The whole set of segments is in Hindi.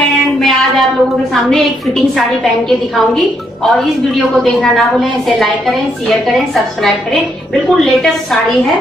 फ्रेंड मैं आज आप लोगों के सामने एक फिटिंग साड़ी पहन के दिखाऊँगी। और इस वीडियो को देखना ना भूलें, इसे लाइक करें शेयर करें सब्सक्राइब करें। बिल्कुल लेटेस्ट साड़ी है।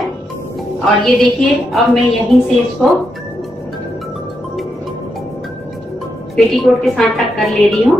और ये देखिए, अब मैं यहीं से इसको पेटीकोट के साथ टक कर ले रही हूँ।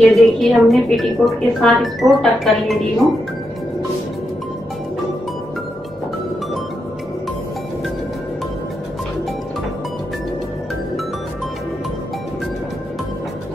ये देखिए, हमने पेटीकोट के साथ इसको टक कर ले रही हूँ।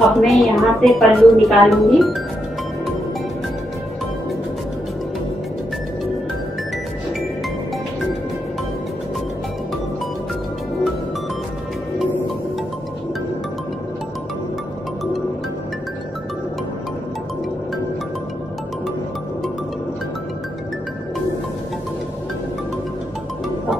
अब मैं यहाँ से पल्लू निकालूँगी।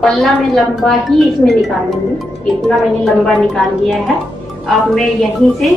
पल्ला में लंबा ही इसमें निकालूँगी। इतना मैंने लंबा निकाल लिया है। अब मैं यहीं से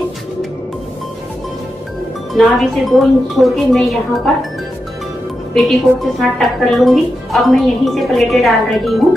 नाभि से दो इंच छोड़ के मैं यहाँ पर पेटीकोट के साथ टक कर लूँगी। अब मैं यहीं से प्लेटें डाल रही हूँ।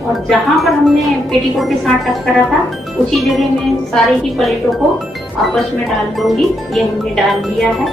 और जहाँ पर हमने पेटीकोट के साथ टक करा था, उसी जगह में सारी ही प्लेटों को आपस में डाल दूँगी, ये हमने डाल दिया है।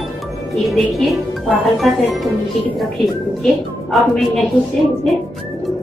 ये देखिए और हल्का सा इसको नीचे की तरफ़ खींच दीजिए। अब मैं यहीं से इसे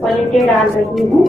प्लेटें डाल रही हूँ।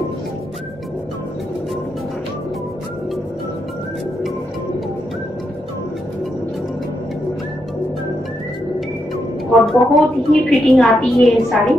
और बहुत ही फिटिंग आती है ये साड़ी।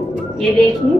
ये देखिए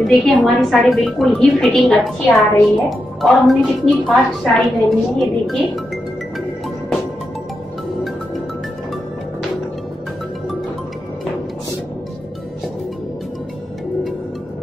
देखिए, हमारी साड़ी बिल्कुल ही फिटिंग अच्छी आ रही है और हमने कितनी फास्ट साड़ी पहनी है, ये देखिए।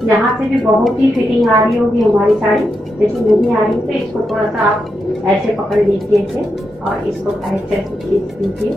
यहाँ से भी बहुत ही फिटिंग आ रही होगी हमारी साड़ी। जैसे नहीं आ रही तो इसको थोड़ा सा आप ऐसे पकड़ लीजिए इसे और इसको खींच दीजिए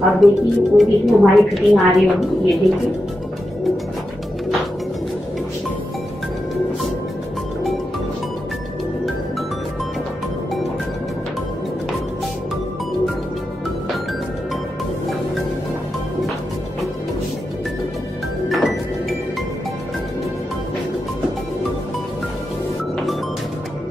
और देखिए पूरी ही हमारी फिटिंग आ रही होगी, ये देखिए।